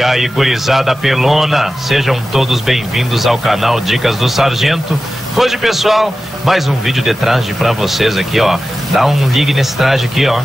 E aí, gurizada pelona, sejam todos bem-vindos ao canal Dicas do Sargento. Hoje, pessoal, mais um vídeo de traje para vocês aqui, ó. Dá um ligue nesse traje aqui, ó.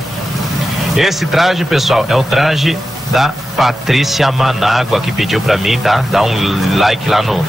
Esse traje, pessoal, é o traje da Patrícia Manágua que pediu para mim, tá? Dá um like lá no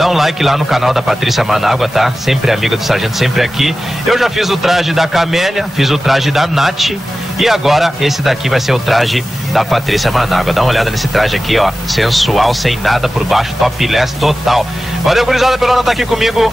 Dá um like lá no canal da Patrícia Manágua, tá? Sempre amiga do Sargento, sempre aqui. Eu já fiz o traje da Camélia, fiz o traje da Nath e agora esse daqui vai ser o traje da Patrícia Manágua. Dá uma olhada nesse traje aqui, ó. Sensual, sem nada por baixo, topless total. Valeu, gurizada, pelo não tá aqui comigo.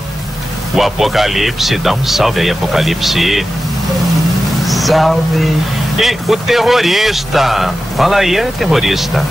O Apocalipse, dá um salve aí, Apocalipse. Salve. E o terrorista. Fala aí, é terrorista.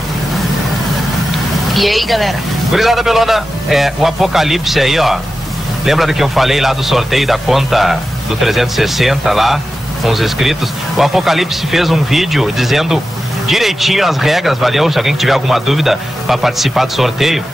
E aí, galera? Gurizada Pelona, é, o Apocalipse aí, ó. Lembra do que eu falei lá do sorteio da conta do 360 lá, com os inscritos? O Apocalipse fez um vídeo dizendo direitinho as regras, valeu? Se alguém tiver alguma dúvida para participar do sorteio,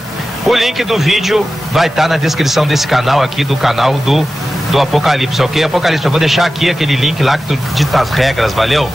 o link do vídeo vai estar tá na descrição desse canal aqui, do canal do, do Apocalipse, ok? Apocalipse, eu vou deixar aqui aquele link lá que tu dita as regras, valeu?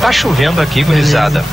Tá chovendo aqui, gurizada.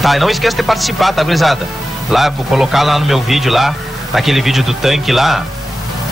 Tá, e não esqueça de participar, tá, gurizada? Lá, vou colocar lá no meu vídeo lá, naquele vídeo do tanque lá,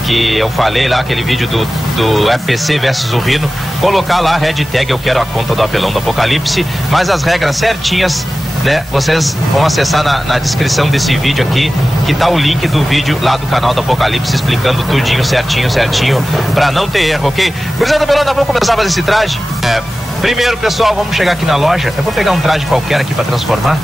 que eu falei lá, aquele vídeo do, do FPC versus o Rino, colocar lá a hashtag eu quero a conta do apelão do Apocalipse, mas as regras certinhas, né? Vocês vão acessar na, na descrição desse vídeo aqui, que tá o link do vídeo lá do canal do Apocalipse explicando tudinho certinho, certinho, pra não ter erro, ok? Cruzada Belanda, vamos começar a fazer esse traje? É, primeiro, pessoal, vamos chegar aqui na loja. Eu vou pegar um traje qualquer aqui para transformar.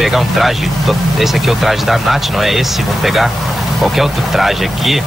Pegar um traje. Esse aqui é o traje da Nath, não é esse? Vamos pegar qualquer outro traje aqui.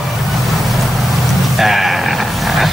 Ah,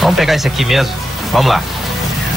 vamos pegar esse aqui mesmo. Vamos lá.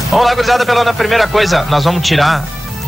Vamos lá, gurizada, pela na primeira coisa, nós vamos tirar.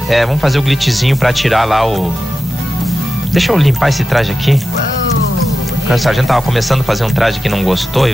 É, vamos fazer o glitchzinho para tirar lá o. Deixa eu limpar esse traje aqui. O sargento tava começando a fazer um traje que não gostou.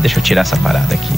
Deixa eu tirar essa parada aqui.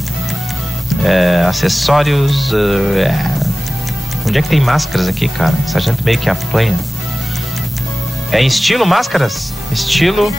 É, acessórios. É, Onde é que tem máscaras aqui, cara? O sargento meio que apanha. É em estilo máscaras? Estilo,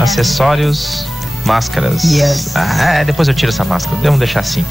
acessórios, máscaras. Yes. Ah, é, depois eu tiro essa máscara. Vamos deixar assim.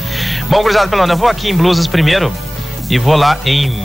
Bom, gurizada, pelo eu vou aqui em blusas primeiro. E vou lá em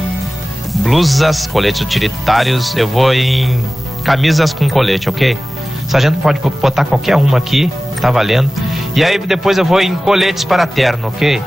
blusas, coletes utilitários. Eu vou em camisas com colete, ok? O sargento pode botar qualquer uma aqui, tá valendo. E aí depois eu vou em coletes para terno, ok?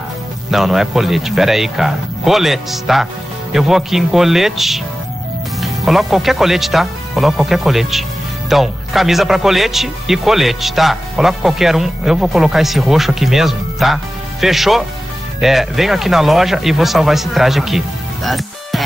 Não, não é colete. Pera aí, cara. Coletes, tá? Eu vou aqui em colete. Coloco qualquer colete, tá? Coloco qualquer colete. Então, camisa para colete e colete, tá? Coloco qualquer um. Eu vou colocar esse roxo aqui mesmo, tá? Fechou? É, venho aqui na loja e vou salvar esse traje aqui.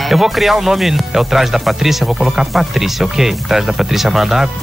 Eu vou criar o um nome, é o traje da Patrícia, vou colocar Patrícia, ok? Traje da Patrícia Manago.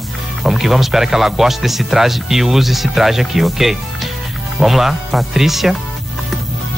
Vamos que vamos, espero que ela goste desse traje e use esse traje aqui, ok? Vamos lá, Patrícia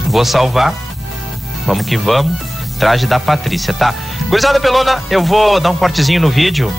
Vou salvar. Vamos que vamos. Traje da Patrícia, tá? Gurizada Pelona, eu vou dar um cortezinho no vídeo.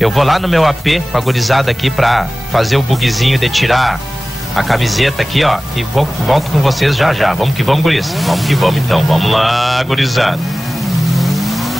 Eu vou lá no meu AP com a gurizada aqui pra fazer o bugzinho de tirar a camiseta aqui, ó. E vou, volto com vocês já já. Vamos que vamos, guris. Vamos que vamos então. Vamos lá, gurizada.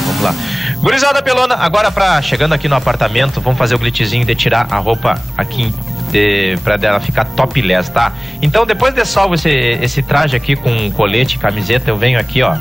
Vamos lá. Gurizada Pelona, agora pra chegando aqui no apartamento, vamos fazer o glitchzinho de tirar a roupa aqui de, pra dela ficar topless, tá? Então depois de salvo esse, esse traje aqui com colete, camiseta, eu venho aqui, ó.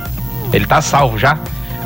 Ele tá salvo já.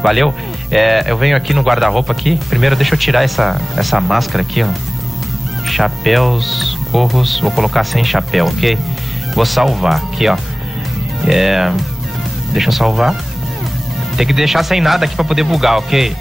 Valeu? É, eu venho aqui no guarda-roupa aqui. Primeiro deixa eu tirar essa, essa máscara aqui, ó. Chapéus, gorros. Vou colocar sem chapéu, ok? Vou salvar aqui, ó. É, deixa eu salvar. Tem que deixar sem nada aqui para poder bugar, ok?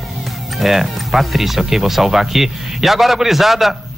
É, Patrícia, ok? Vou salvar aqui. E agora, gurizada,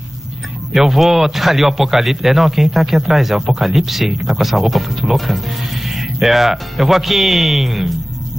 eu vou. Tá ali o Apocalipse. É, não, quem tá aqui atrás? É o Apocalipse, que tá com essa roupa muito louca. É, eu vou aqui em.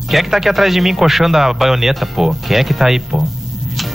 Quem é que tá aqui atrás de mim coxando a baioneta, pô? Quem é que tá aí, pô?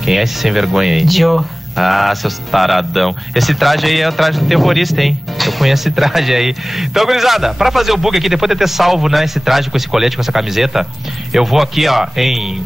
Quem é esse sem vergonha aí? Joe. Ah, seus taradão. Esse traje aí é o traje do terrorista, hein? Eu conheço esse traje aí. Então, gurizada, pra fazer o bug aqui, depois de ter salvo, né, esse traje com esse colete, com essa camiseta, eu vou aqui, ó, em.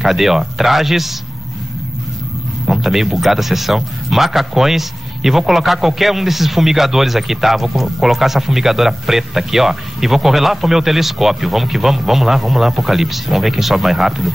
Cadê, ó? Trajes tá meio bugada a sessão, macacões e vou colocar qualquer um desses fumigadores aqui, tá? Vou co colocar essa fumigadora preta aqui, ó, e vou correr lá pro meu telescópio. Vamos que vamos, vamos lá, vamos lá, Apocalipse. Vamos ver quem sobe mais rápido.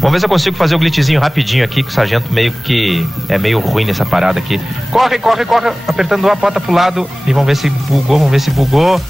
Vamos ver se eu consigo fazer o glitchzinho rapidinho aqui, que o sargento meio que é meio ruim nessa parada aqui. Corre, corre, corre, apertando a porta pro lado e vamos ver se bugou, vamos ver se bugou.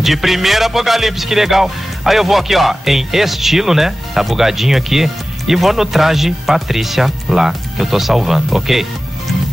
De primeira Apocalipse, que legal. Aí eu vou aqui, ó, em estilo, né? Tá bugadinho aqui. E vou no traje Patrícia lá, que eu tô salvando, ok?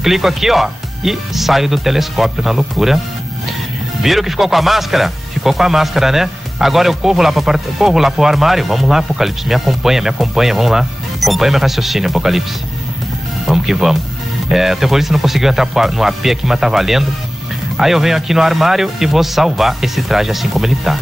Clico aqui, ó, e saio do telescópio na loucura. Viram que ficou com a máscara? Ficou com a máscara, né? Agora eu corro lá para corro lá pro armário. Vamos lá, Apocalipse, me acompanha, me acompanha, vamos lá. Acompanha meu raciocínio, Apocalipse. Vamos que vamos. É, o terrorista não conseguiu entrar no AP aqui, mas tá valendo. Aí eu venho aqui no armário e vou salvar esse traje assim como ele tá.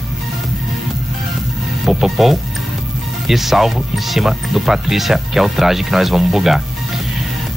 Pou, pou, pou, e salvo em cima do Patrícia, que é o traje que nós vamos bugar.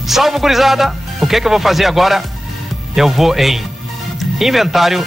Salvo, gurizada! O que é que eu vou fazer agora? Eu vou em inventário,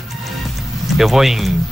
eu vou em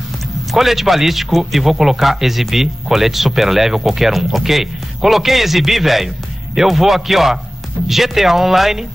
colete balístico e vou colocar exibir colete super level qualquer um, ok? Coloquei exibir, velho. Eu vou aqui, ó, GTA Online,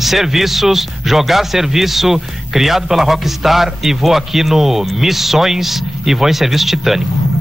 serviços, jogar serviço criado pela Rockstar e vou aqui no missões e vou em serviço titânico.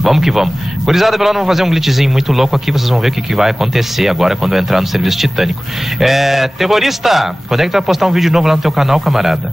Vamos que vamos. Gurizada, pelo vou fazer um glitchzinho muito louco aqui, vocês vão ver o que, que vai acontecer agora quando eu entrar no serviço titânico. É, terrorista, quando é que tu vai postar um vídeo novo lá no teu canal, camarada?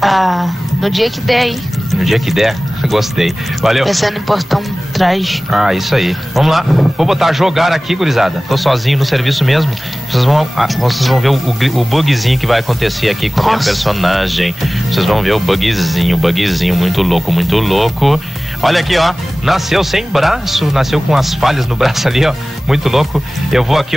Ah, no dia que der aí. No dia que der, gostei. Valeu. Pensando em postar um traje. Ah, isso aí. Vamos lá. Vou botar jogar aqui, gurizada. Tô sozinho no serviço mesmo. Vocês vão, ah, vocês vão ver o, o, o, bugzinho que vai acontecer aqui com a minha personagem. Vocês vão ver o bugzinho, o bugzinho muito louco, muito louco. Olha aqui, ó. Nasceu sem braço, nasceu com as falhas no braço ali, ó. Muito louco. Eu vou aqui,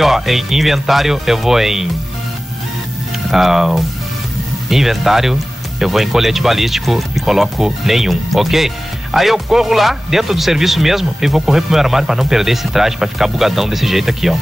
ó, em inventário, eu vou em. Uh, inventário, eu vou em colete balístico e coloco nenhum, ok? Aí eu corro lá, dentro do serviço mesmo, e vou correr pro meu armário para não perder esse traje, para ficar bugadão desse jeito aqui, ó.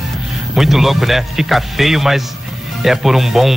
Muito louco, né? Fica feio, mas é por um bom,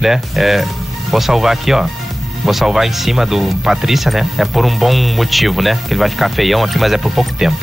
né? É, vou salvar aqui, ó. Vou salvar em cima do Patrícia, né? É por um bom motivo, né? Que ele vai ficar feião aqui, mas é por pouco tempo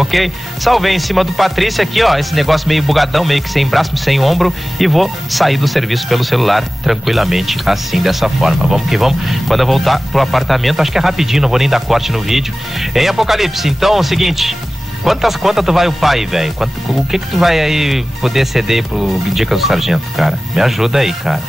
ok? Salvei em cima do Patrícia aqui, ó, esse negócio meio bugadão, meio que sem braço, sem ombro, e vou sair do serviço pelo celular tranquilamente, assim, dessa forma. Vamos que vamos. Quando eu voltar pro apartamento, acho que é rapidinho, não vou nem dar corte no vídeo. Em Apocalipse, então é o seguinte. Quantas contas tu vai upar aí, velho? O que que tu vai aí poder ceder pro Dicas do Sargento, cara? Me ajuda aí, cara.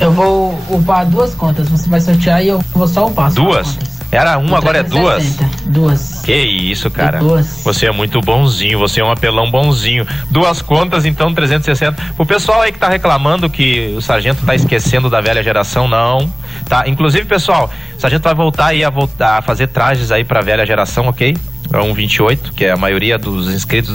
Eu vou upar duas contas. Você vai sortear e eu vou só upar. Duas? Era uma, agora é duas? Duas. Que isso, cara. Duas. Você é muito bonzinho, você é um apelão bonzinho. Duas contas, então, 360. O pessoal aí que tá reclamando que o sargento tá esquecendo da velha geração, não. Tá? Inclusive, pessoal, o sargento vai voltar aí a, voltar a fazer trajes aí pra velha geração, ok? É um 28, que é a maioria dos inscritos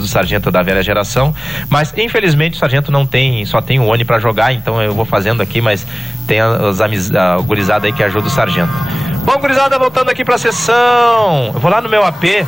do Sargento da velha geração. Mas infelizmente o Sargento não tem, só tem o Oni para jogar, então eu vou fazendo aqui, mas tem as amiz, a gurizada aí que ajuda o Sargento. Bom, gurizada, voltando aqui pra sessão. Eu vou lá no meu AP.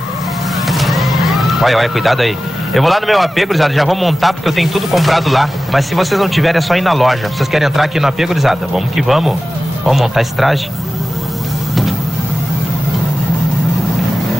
Olha, olha, cuidado aí. Eu vou lá no meu AP, gurizada, já vou montar porque eu tenho tudo comprado lá. Mas se vocês não tiverem, é só ir na loja. Vocês querem entrar aqui no AP, gurizada? Vamos que vamos. Vamos montar esse traje.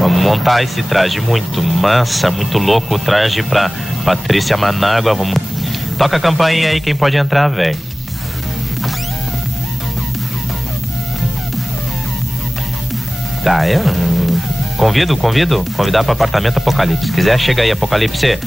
Vamos montar esse traje muito massa, muito louco. O traje pra Patrícia Manágua. Vamos. Toca a campainha aí, quem pode entrar, velho. Tá, eu convido, convido, convidar para apartamento Apocalipse. Se quiser, chega aí, Apocalipse.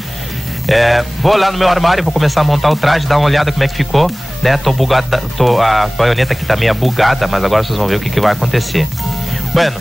É, vou lá no meu armário, vou começar a montar o traje, dar uma olhada como é que ficou, né? Tô bugada, tô, a baioneta aqui tá meio bugada, mas agora vocês vão ver o que, que vai acontecer. Bueno,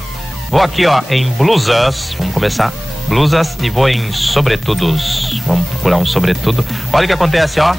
vou aqui, ó, em blusas, vamos começar, blusas e vou em sobretudos. Vamos procurar um sobretudo. Olha o que acontece, ó.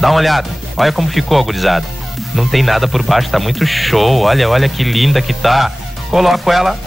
Dá uma olhada. Olha como ficou, gurizada. Não tem nada por baixo, tá muito show. Olha, olha que linda que tá coloco ela,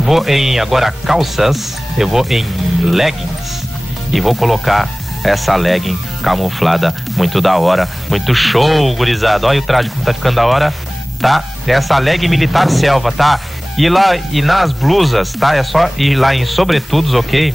vou em agora calças, eu vou em leggings e vou colocar essa legging camuflada, muito da hora, muito show, gurizada. Olha o traje como tá ficando da hora, tá? Essa legging militar selva, tá? E lá e nas blusas, tá? É só ir lá em sobretudos, ok?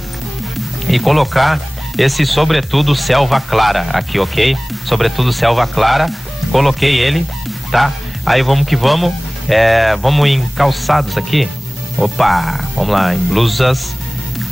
E colocar esse sobretudo selva clara aqui, ok? Sobretudo selva clara, coloquei ele, tá? Aí vamos que vamos é, vamos em calçados aqui. Opa, vamos lá, em blusas,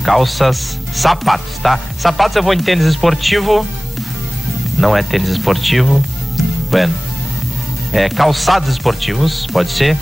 calças, sapatos, tá? Sapatos eu vou em tênis esportivo. Não é tênis esportivo. Bueno. É, calçados esportivos, pode ser.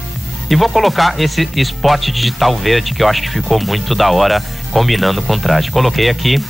E vou colocar esse esporte digital verde que eu acho que ficou muito da hora combinando com o traje. Coloquei aqui,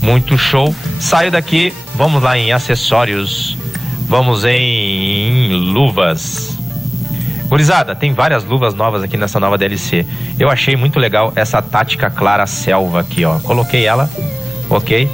muito show. Saio daqui, vamos lá em acessórios Vamos em luvas. Gurizada, tem várias luvas novas aqui nessa nova DLC. Eu achei muito legal essa tática clara selva aqui, ó. Coloquei ela, ok?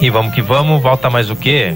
E vamos que vamos. Volta mais o que?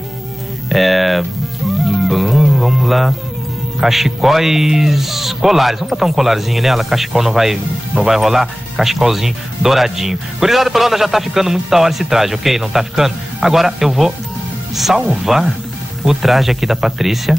É... Vamos lá. Cachecóis colares. Vamos botar um colarzinho nela. Cachecol não vai, não vai rolar. Cachecolzinho douradinho. Gurizada pelona já tá ficando muito da hora esse traje, ok? Não tá ficando? Agora eu vou salvar o traje aqui da Patrícia.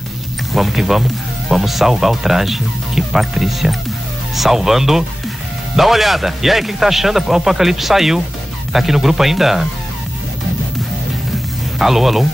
Vamos que vamos. Vamos salvar o traje que Patrícia salvando. Dá uma olhada. E aí, o que, que tá achando? O Apocalipse saiu. Tá aqui no grupo ainda? Alô, alô?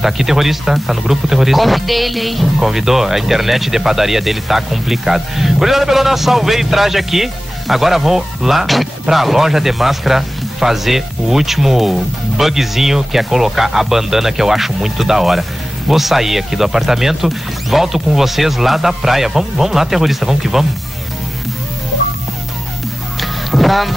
Tá aqui terrorista, tá no grupo terrorista. Convidei ele aí. Convidou? A internet de padaria dele tá complicado. Cuidado pelo nosso salvei traje aqui. Agora vou lá pra loja de máscara fazer o último bugzinho que é colocar a bandana que eu acho muito da hora. Vou sair aqui do apartamento, volto com vocês lá da praia. Vamos, vamos lá, terrorista, vamos que vamos.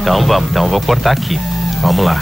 Então vamos, então eu vou cortar aqui. Vamos lá.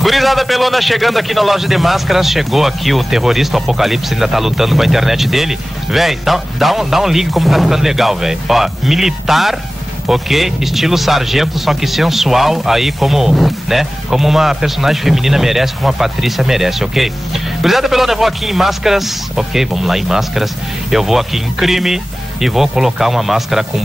Gurizada Pelona chegando aqui na loja de máscaras. Chegou aqui o terrorista, o Apocalipse, ainda tá lutando com a internet dele. Véi, dá, dá, um, dá um ligue como tá ficando legal, velho. Ó, militar ok? Estilo sargento, só que sensual, aí como, né? Como uma personagem feminina merece, como a Patrícia merece, ok? Gurizada Pelona, eu vou aqui em máscaras, ok? Vamos lá em máscaras. Eu vou aqui em crime e vou colocar uma máscara com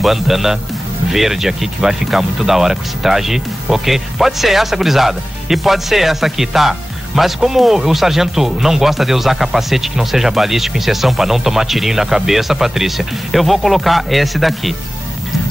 bandana verde aqui que vai ficar muito da hora com esse traje, ok? Pode ser essa, gurizada, e pode ser essa aqui, tá? Mas como o sargento não gosta de usar capacete que não seja balístico em sessão para não tomar tirinho na cabeça, Patrícia, eu vou colocar esse daqui.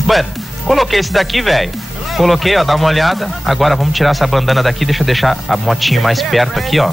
Bueno, Coloquei esse daqui, velho. Coloquei, ó, dá uma olhada. Agora vamos tirar essa bandana daqui. Deixa eu deixar a motinho mais perto aqui, ó.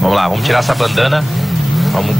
Vamos lá, vamos tirar essa bandana. Vamos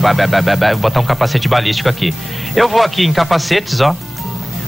botar um capacete balístico aqui. Eu vou aqui em capacetes, ó.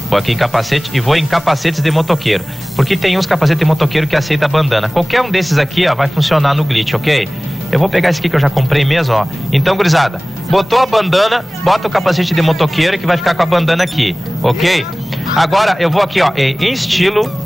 Vou aqui em capacete e vou em capacetes de motoqueiro. Porque tem uns capacetes de motoqueiro que aceita bandana. Qualquer um desses aqui, ó, vai funcionar no glitch, ok? Eu vou pegar esse aqui que eu já comprei mesmo, ó. Então, gurizada, botou a bandana, bota o capacete de motoqueiro que vai ficar com a bandana aqui, ok? Agora eu vou aqui, ó, em estilo.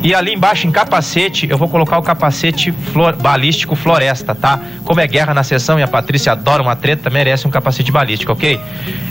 E ali embaixo em capacete, eu vou colocar o capacete flor, balístico floresta, tá? Como é guerra na sessão e a Patrícia adora uma treta, merece um capacete balístico, ok?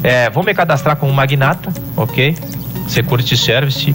É, vou me cadastrar como magnata, ok? Security Service.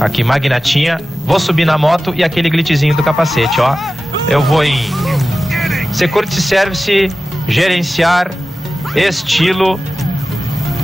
Aqui, magnatinha. Vou subir na moto e aquele glitchzinho do capacete, ó. Eu vou em Security Service, gerenciar, estilo.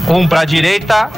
Um pra direita,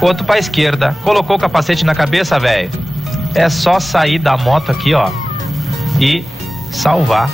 outro pra esquerda. Colocou o capacete na cabeça, velho. É só sair da moto aqui, ó. E salvar.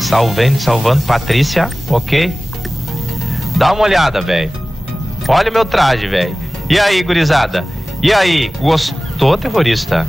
Salvando, salvando. Patrícia, ok? Dá uma olhada, velho. Olha o meu traje, velho. E aí, gurizada? E aí, gostou, terrorista?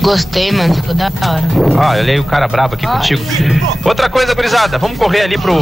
Gostei, mano. Ficou da hora. Ah, olha aí o cara brabo aqui Ai. contigo. Outra coisa, gurizada. Vamos correr ali pro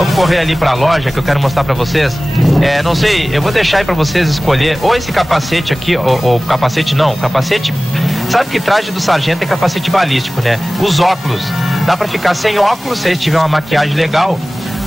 Vamos correr ali para a loja que eu quero mostrar para vocês. É, não sei, eu vou deixar aí para vocês escolher ou esse capacete aqui, ou, ou capacete não, capacete. Sabe que traje do sargento é capacete balístico, né? Os óculos. Dá para ficar sem óculos se tiver uma maquiagem legal.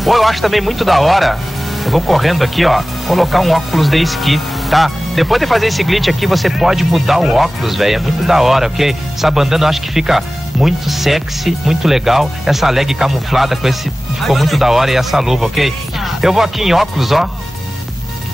Ou eu acho também muito da hora. Eu vou correndo aqui, ó, colocar um óculos de esqui, tá? Depois de fazer esse glitch aqui, você pode mudar o óculos, velho. É muito da hora, ok? Essa bandana eu acho que fica muito sexy, muito legal. Essa leg camuflada com esse ficou muito da hora e essa luva, ok? Eu vou aqui em óculos, ó.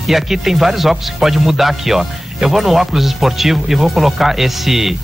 E aqui tem vários óculos que pode mudar aqui, ó. Eu vou no óculos esportivo e vou colocar esse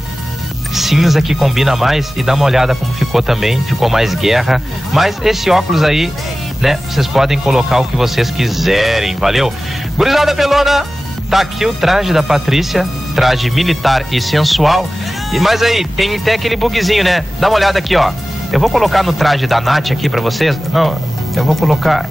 cinza que combina mais e dá uma olhada como ficou também, ficou mais guerra. Mas esse óculos aí, né, vocês podem colocar o que vocês quiserem, valeu? Gurizada Pelona, tá aqui o traje da Patrícia, traje militar e sensual. E mas aí tem tem aquele bugzinho, né? Dá uma olhada aqui, ó. Eu vou colocar no traje da Nath aqui para vocês. Não, eu vou colocar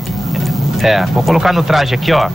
é, vou colocar no traje aqui, ó.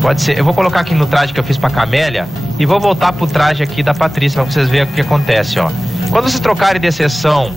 Pode ser. Eu vou colocar aqui no traje que eu fiz pra Camélia e vou voltar pro traje aqui da Patrícia para vocês verem o que acontece, ó. Quando vocês trocarem de sessão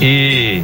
e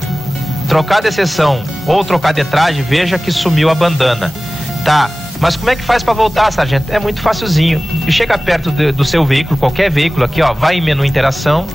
trocar de sessão ou trocar de traje, veja que sumiu a bandana. Tá? Mas como é que faz para voltar, sargento? É muito facilzinho. Chega perto do, do seu veículo, qualquer veículo aqui, ó, vai em menu interação,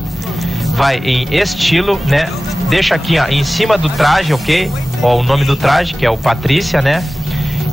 vai em estilo, né? Deixa aqui ó, em cima do traje, ok? Ó, o nome do traje, que é o Patrícia, né?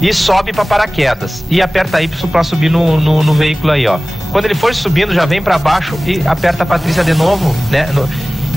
e sobe para paraquedas. E aperta Y para subir no, no, no, veículo aí, ó. Quando ele for subindo, já vem para baixo e aperta a Patrícia de novo, né? No,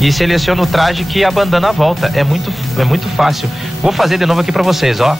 e seleciona o traje que a bandana volta. É muito, é muito fácil. Vou fazer de novo aqui para vocês, ó.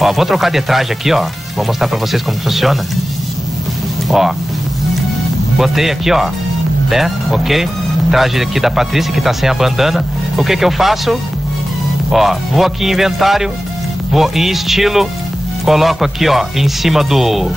Ó, vou trocar de traje aqui, ó. Vou mostrar para vocês como funciona. Ó. Botei aqui, ó. Né? Ok? Traje aqui da Patrícia que tá sem a bandana. O que que eu faço? Ó, vou aqui em inventário, vou em estilo, coloco aqui, ó, em cima do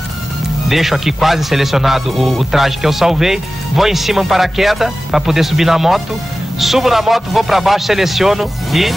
deixo aqui quase selecionado o, o traje que eu salvei, vou em cima para queda para poder subir na moto, subo na moto, vou para baixo, seleciono e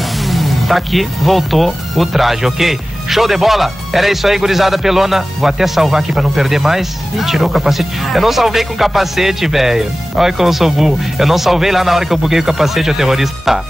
tá aqui, voltou o traje, ok? Show de bola? Era isso aí, gurizada pelona. Vou até salvar aqui para não perder mais. Ih, tirou o capacete. Eu não salvei com capacete, velho. Olha como eu sou burro. Eu não salvei lá na hora que eu buguei o capacete, o terrorista. Tá.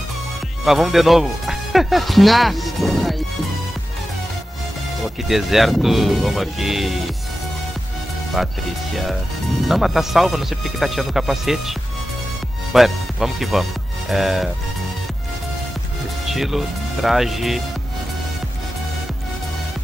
Mas vamos de novo. Nossa. Vamos aqui, deserto. Vamos aqui. Patrícia. Não, mas tá salva, não sei porque que tá tirando o capacete. Bueno, vamos que vamos. É... Estilo, traje.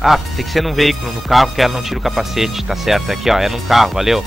Ah, tem que ser num veículo, no carro que ela não tira o capacete, tá certo? Aqui ó, é num carro, valeu?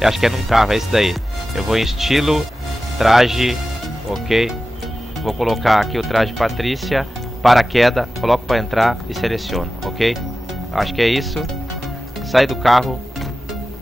Eu acho que é num carro, é isso daí. Eu vou em estilo, traje, ok. Vou colocar aqui o traje Patrícia, paraquedas, coloco para entrar e seleciono, ok? Acho que é isso. Sai do carro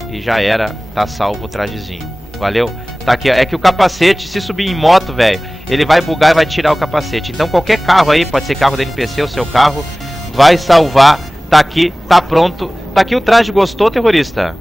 e já era, tá salvo o trajezinho. Valeu? Tá aqui, é que o capacete, se subir em moto, velho, ele vai bugar e vai tirar o capacete. Então qualquer carro aí, pode ser carro da NPC ou seu carro, vai salvar. Tá aqui, tá pronto. Tá aqui o traje, gostou, terrorista?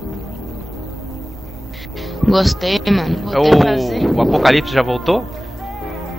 Gostei, mano. o, o Apocalipse já voltou?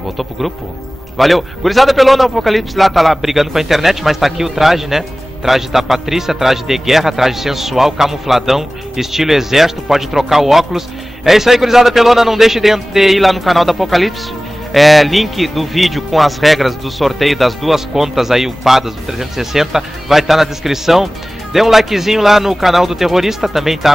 Voltou pro grupo? Valeu. Gurizada Pelona, Apocalipse lá tá lá brigando com a internet, mas tá aqui o traje, né? Traje da Patrícia, traje de guerra, traje sensual, camufladão, estilo exército, pode trocar o óculos. É isso aí, gurizada pelona, não deixe de, de ir lá no canal da Apocalipse. É, link do vídeo com as regras do sorteio das duas contas aí upadas do 360 vai estar tá na descrição. Dê um likezinho lá no canal do Terrorista, também tá,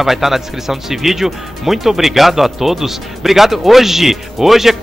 vai estar tá na descrição desse vídeo. Muito obrigado a todos. Obrigado. Hoje, hoje é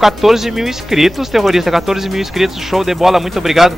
14 mil inscritos, Terrorista, 14 mil inscritos, show de bola, muito obrigado.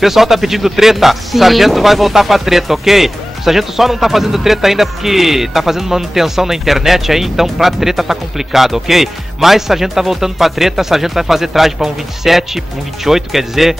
Pessoal tá pedindo treta, Sim. Sargento vai voltar pra treta, ok? O Sargento só não tá fazendo treta ainda porque tá fazendo manutenção na internet aí, então pra treta tá complicado, ok? Mas Sargento tá voltando pra treta, Sargento vai fazer traje pra um 27, um 28, quer dizer.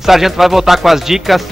Sargento vai voltar com as dicas.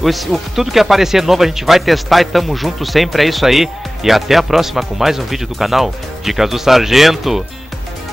O, o, tudo que aparecer novo a gente vai testar e tamo junto sempre, é isso aí. E até a próxima com mais um vídeo do canal Dicas do Sargento.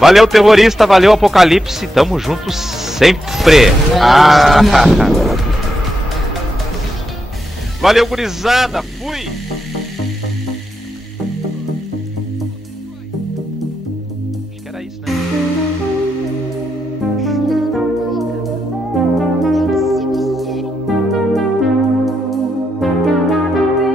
Valeu, terrorista, valeu, Apocalipse, tamo junto sempre. Ah. Valeu, gurizada, fui!